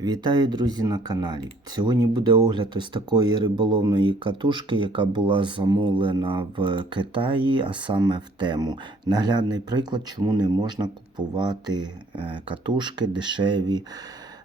Вітаю, друзі, на каналі. Сьогодні буде огляд ось такої риболовної катушки, яка була замовлена в Китаї, а саме в тему. Наглядний приклад, чому не можна купувати е, катушки дешеві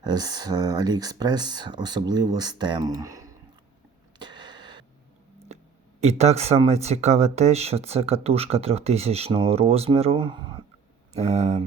з AliExpress, особливо з тему. І так саме цікаве те, що це катушка 3000 розміру. Е,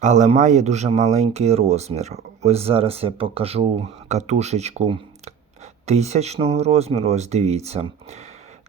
але має дуже маленький розмір. Ось зараз я покажу катушечку тисячного розміру. Ось дивіться,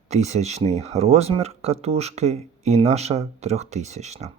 тисячний розмір катушки і наша трьохтисячна.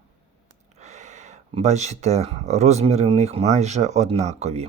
Бачите, розміри в них майже однакові.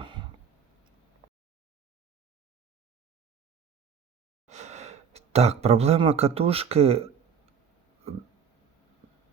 Так, проблема катушки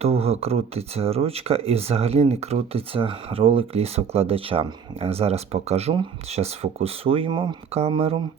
Довго крутиться ручка і взагалі не крутиться ролик лісовкладача. Е, Зараз покажу. Зараз фокусуємо камеру.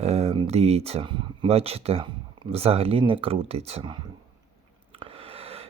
Е, Дивіться, бачите, взагалі не крутиться.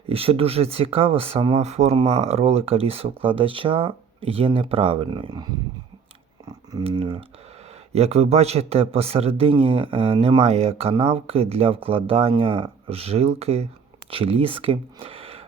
І що дуже цікаво, сама форма ролика лісовкладача є неправильною. Як ви бачите, посередині е, немає канавки для вкладання жилки чи ліски.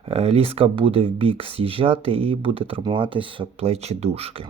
Е, Ліска буде в бік з'їжджати і буде травмуватися плечі дужки.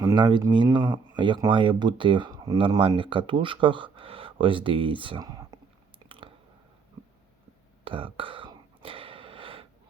На відміну, як має бути в нормальних катушках, ось дивіться. Так.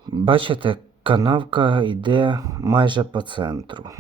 Бачите, канавка йде майже по центру.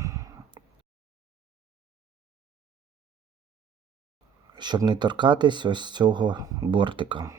Щоб не торкатись ось цього бортика.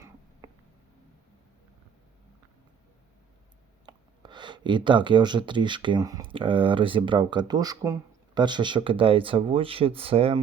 І так, я вже трішки е, розібрав катушку. Перше, що кидається в очі, це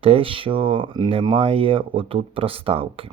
те, що немає отут проставки.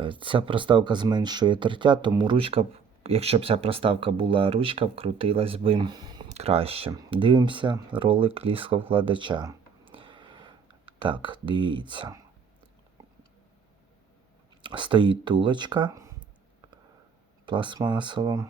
Е, ця проставка зменшує тертя, тому ручка, якщо б ця проставка була, ручка вкрутилась би краще. Дивимося ролик лісковкладача. Так, дивіться. Стоїть тулочка пластмасова.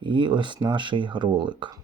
І ось наш ролик.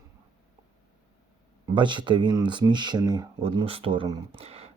Бачите, він зміщений в одну сторону.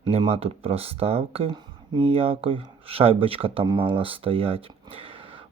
Нема тут проставки ніякої. Шайбочка там мала стоять.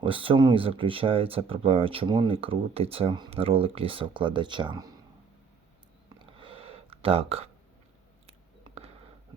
Ось в цьому і заключається проблема, чому не крутиться ролик лісовкладача. Так,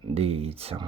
дивіться.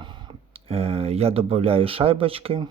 Е, Я додаю шайбочки.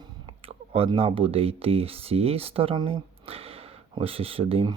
Одна буде йти з цієї сторони ось ось сюди.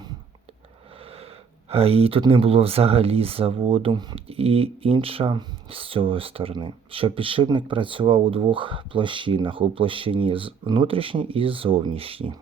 Її тут не було взагалі заводу. І інша з цієї сторони. Щоб підшипник працював у двох площинах. У площині внутрішній і зовнішній.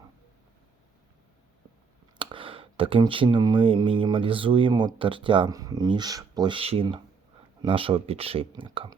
Таким чином ми мінімалізуємо тертя між площин нашого підшипника.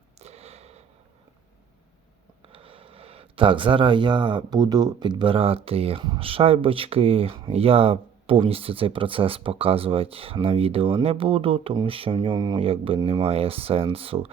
Так, зараз я буду підбирати шайбочки. Я повністю цей процес показувати на відео не буду, тому що в ньому якби немає сенсу.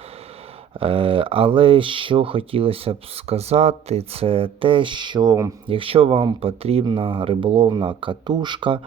Е, але що хотілося б сказати, це те, що якщо вам потрібна риболовна катушка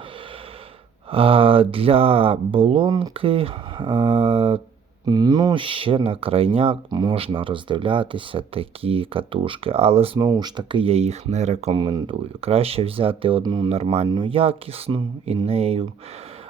е, для болонки, е, Ну, ще на крайняк можна роздивлятися такі катушки, але знову ж таки я їх не рекомендую. Краще взяти одну нормальну, якісну і нею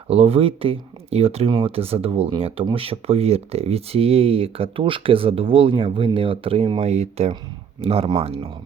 ловити і отримувати задоволення. Тому що, повірте, від цієї катушки задоволення ви не отримаєте нормального.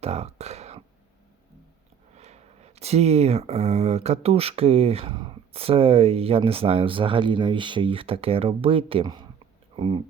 Так. Ці е, катушки це я не знаю взагалі навіщо їх таке робити.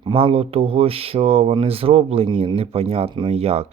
Мало того, що вони зроблені, непонятно як.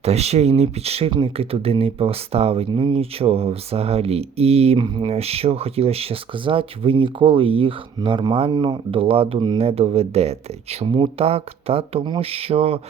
Та ще й не підшипники туди не поставить, ну нічого взагалі. І що хотілося ще сказати, ви ніколи їх нормально до ладу не доведете. Чому так? Та тому що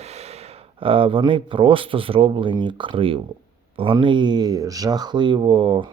е, вони просто зроблені криво. Вони жахливо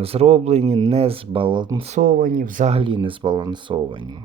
зроблені, не збалансовані, взагалі не збалансовані.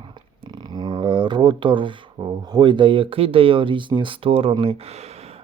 Ротор гойдає, кидає у різні сторони.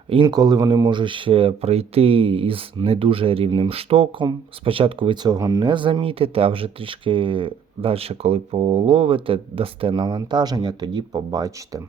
Інколи вони можуть ще прийти із не дуже рівним штоком. Спочатку ви цього не замітите, а вже трішки далі, коли половите, дасте навантаження, тоді побачите.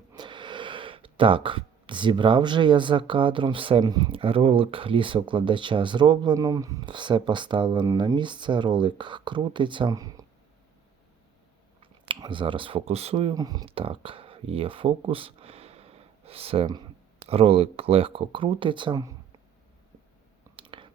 Так, зібрав вже я за кадром все. Ролик лісокладача зроблено, все поставлено на місце, ролик крутиться. Зараз фокусую. Так, є фокус. Все. Ролик легко крутиться.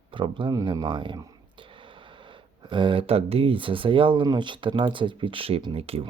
Проблем немає. Е, так, дивіться, заявлено 14 підшипників.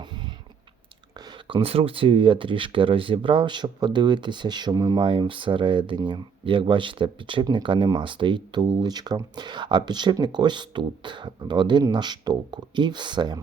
Конструкцію я трішки розібрав, щоб подивитися, що ми маємо всередині. Як бачите, підшипника нема, стоїть тулечка. А підшипник ось тут, один на штовку. І все.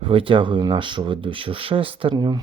Витягую нашу ведучу шестерню.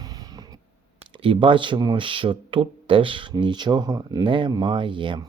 І бачимо, що тут теж нічого немає.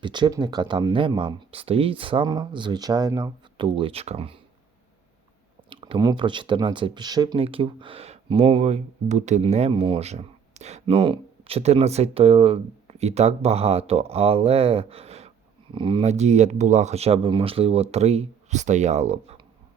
Підшипника там нема. Стоїть сама звичайна втулечка. Тому про 14 підшипників мови бути не може. Ну, 14 то і так багато, але надія була хоча б, можливо, 3 стояло б.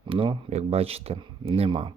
Ну, як бачите, нема.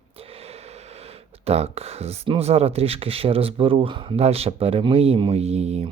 Так, ну зараз трішки ще розберу. Далі перемиємо її.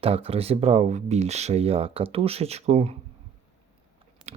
Так, розібрав більше я катушечку.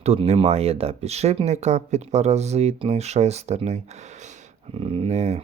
Тут немає да, підшипника підпаразитний, шестерний. Не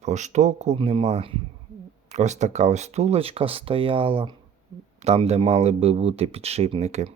по штоку нема. Ось така ось тулочка стояла, там, де мали би бути підшипники.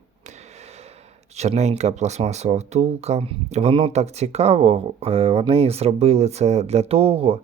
Чорненька пластмасова втулка. Воно так цікаво. е, Вони зробили це для того,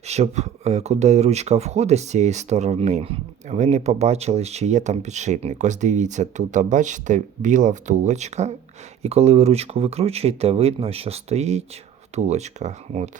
щоб е, куди ручка входить з цієї сторони, ви не побачили, чи є там підшипник. Ось дивіться, тут бачите біла втулочка. І коли ви ручку викручуєте, видно, що стоїть втулочка. От,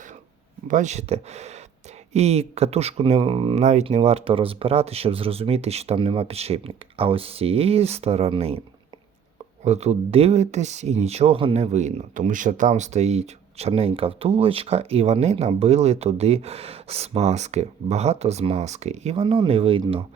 бачите? І катушку не, навіть не варто розбирати, щоб зрозуміти, що там нема підшипника. А ось з цієї сторони. Отут дивитесь і нічого не видно, тому що там стоїть чорненька втулочка, і вони набили туди смазки, багато змазки, і воно не видно,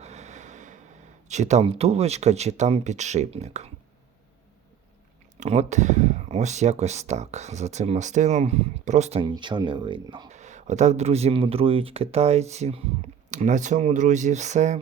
чи там втулочка, чи там підшипник. От ось якось так. За цим мастилом просто нічого не видно. Отак, друзі, мудрують китайці. На цьому, друзі, все.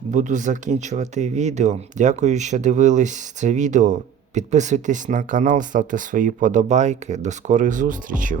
Буду закінчувати відео. Дякую, що дивились це відео. Підписуйтесь на канал, ставте свої подобайки. До скорих зустрічей.